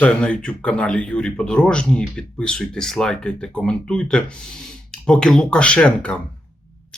Вітаю на YouTube каналі Юрій Подорожній. Підписуйтесь, лайкайте, коментуйте. Поки Лукашенка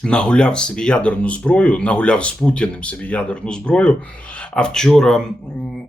нагуляв собі ядерну зброю, нагуляв з Путіним собі ядерну зброю, а вчора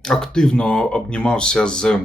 активно обнімався з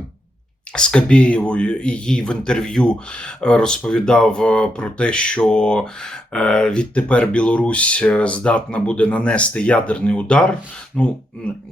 Скабєєвою і їй в інтерв'ю е, розповідав е, про те, що е, відтепер Білорусь здатна буде нанести ядерний удар. Ну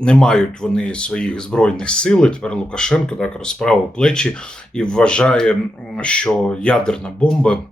не мають вони своїх збройних сил. Тепер Лукашенко так розправив плечі і вважає, що ядерна бомба.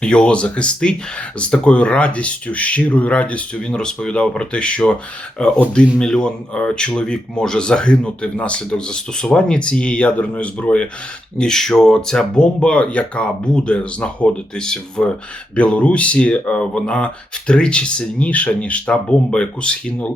Його захистить з такою радістю, щирою радістю. Він розповідав про те, що е, один мільйон е, чоловік може загинути внаслідок застосування цієї ядерної зброї, і що ця бомба, яка буде знаходитись в Білорусі, е, вона втричі сильніша ніж та бомба, яку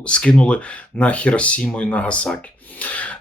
скинули, на Хіросіму і Нагасакі.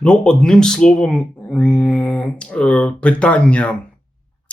Ну, одним словом, питання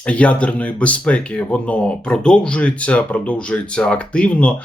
ядерної безпеки воно продовжується, продовжується активно.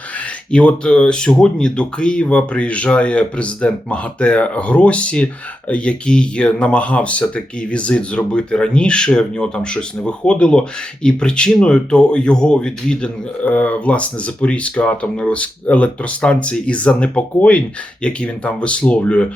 І от е, сьогодні до Києва приїжджає президент МАГАТЕ Гросі, е, який намагався такий візит зробити раніше. В нього там щось не виходило. І причиною то його відвідин е, власне Запорізької атомної електростанції із занепокоєнь, які він там висловлює.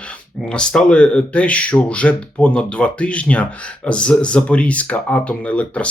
Стали те, що вже понад два тижні з Запорізька атомна електростанція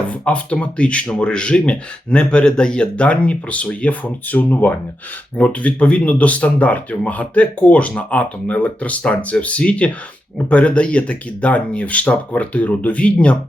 в автоматичному режимі не передає дані про своє функціонування. От відповідно до стандартів МАГАТЕ, кожна атомна електростанція в світі передає такі дані в штаб-квартиру до Відня.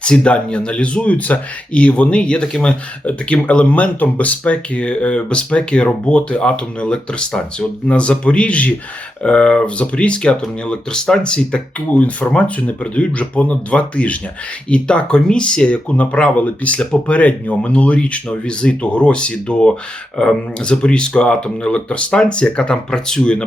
Ці дані аналізуються, і вони є такими таким елементом безпеки, е, безпеки роботи атомної електростанції. От на Запоріжжі, е, в Запорізькій атомній електростанції таку інформацію не передають вже понад два тижні. І та комісія, яку направили після попереднього минулорічного візиту Гросі до ем, Запорізької атомної електростанції, яка там працює на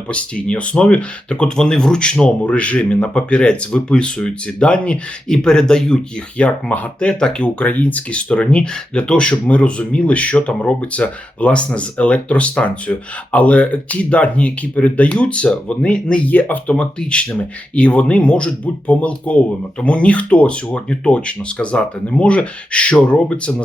постійній основі, так от вони в ручному режимі на папірець виписують ці дані і передають їх як МАГАТЕ, так і українській стороні для того, щоб ми розуміли, що там робиться власне з електростанцією. Але ті дані, які передаються, вони не є автоматичними і вони можуть бути помилковими. Тому ніхто сьогодні точно сказати не може, що робиться на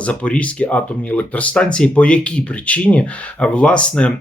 Запорізькій атомній електростанції, по якій причині власне.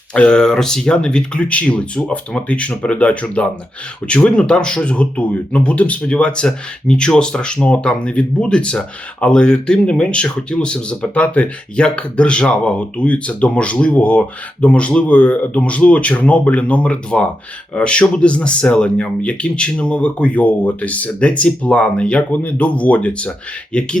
Е, Росіяни відключили цю автоматичну передачу даних. Очевидно, там щось готують. Ну будемо сподіватися, нічого страшного там не відбудеться. Але тим не менше хотілося б запитати, як держава готується до можливого до можливої до можливого Чорнобиля номер 2 Що буде з населенням, яким чином евакуйовуватись, де ці плани, як вони доводяться, які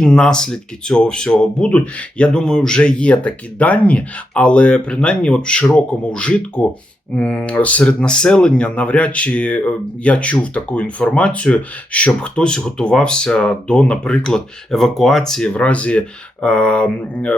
наслідки цього всього будуть. Я думаю, вже є такі дані, але принаймні, от в широкому вжитку. м, Серед населення навряд чи е, я чув таку інформацію, щоб хтось готувався до, наприклад, евакуації в разі, е,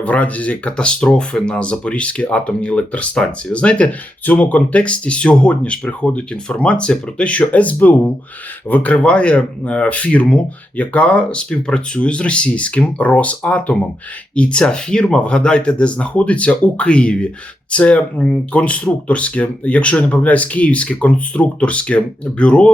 в разі катастрофи на Запорізькій атомній електростанції. Ви знаєте, в цьому контексті сьогодні ж приходить інформація про те, що СБУ викриває е, фірму, яка співпрацює з російським Росатомом. І ця фірма, вгадайте, де знаходиться у Києві. Це конструкторське, якщо я не помиляюсь, київське конструкторське бюро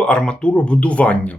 арматуробудування.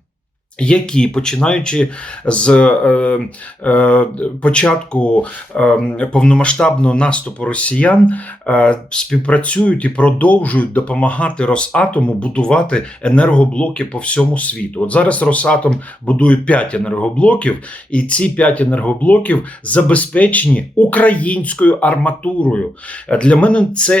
Які починаючи з е, е, початку е, повномасштабного наступу росіян е, співпрацюють і продовжують допомагати Росатому будувати енергоблоки по всьому світу. От зараз Росатом будує 5 енергоблоків, і ці 5 енергоблоків забезпечені українською арматурою. Е, Для мене це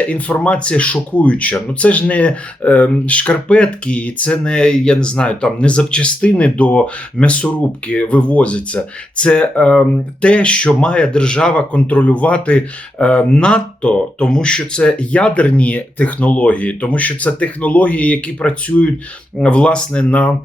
інформація шокуюча. Ну це ж не е, шкарпетки, і це не я не знаю, там не запчастини до м'ясорубки вивозяться. Це е, те, що має держава контролювати е, надто, тому що це ядерні технології, тому що це технології, які працюють власне на.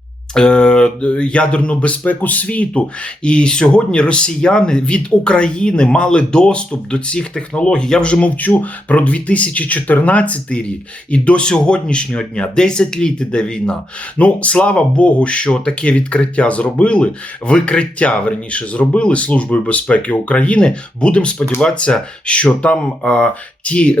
Е, Ядерну безпеку світу, і сьогодні росіяни від України мали доступ до цих технологій. Я вже мовчу про 2014 рік і до сьогоднішнього дня 10 літ іде війна. Ну слава Богу, що таке відкриття зробили. Викриття верніше зробили Службою безпеки України. Будемо сподіватися, що там а, ті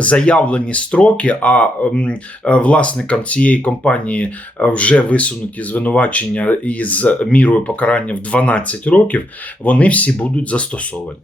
заявлені строки, а ем, е, власникам цієї компанії е, вже висунуті звинувачення із мірою покарання в 12 років, вони всі будуть застосовані.